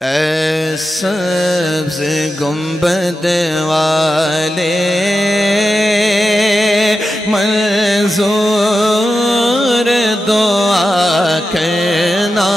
اے سبز گنبد والے، منظور دعا کرنا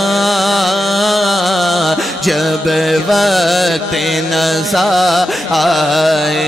جب وقت نظر آئے،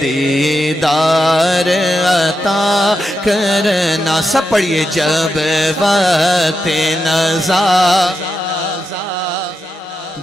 دیدار عطا کرنا۔ سب پڑھئے جب وقت نظر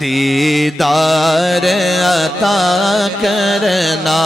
دیدار عطا کرنا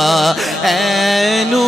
اے نور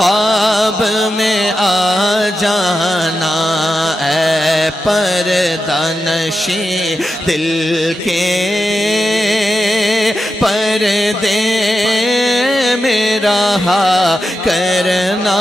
خواب میں آ جانا اے پردنشی دل کے پردے میں رہا کرنا۔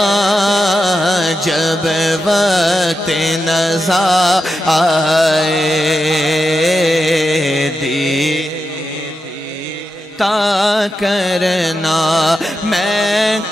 جب وقت نظر آئے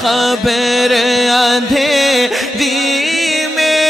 میں قبر اندھیری میں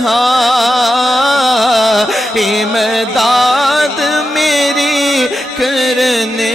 تنہا امداد میری کرنے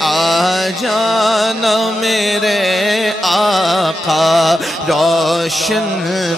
آ جانا میرے آقا روشن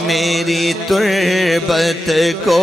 میری تربت کو۔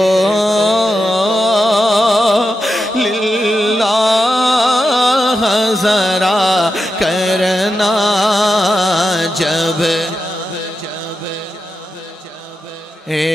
للہ ذرا اے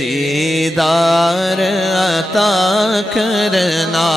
دیدار عطا کرنا۔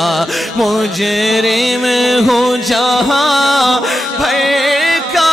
مجرم ہوں جہاں بھائی کا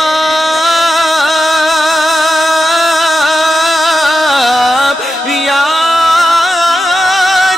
یا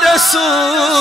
رسول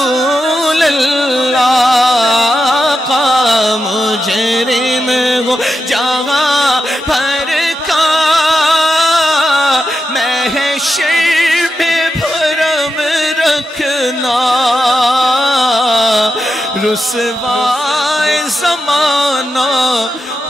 رسوائے زمانہ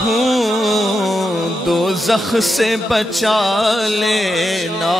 ہوں دو زخ سے بچا لینا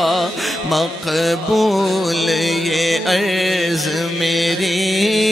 مقبول یہ عرض میری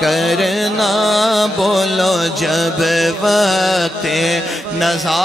کرنا بولو جب وقت نظا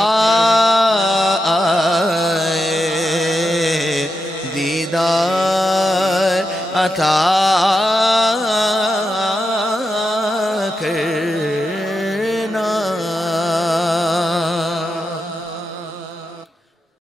آئے دیدار عطا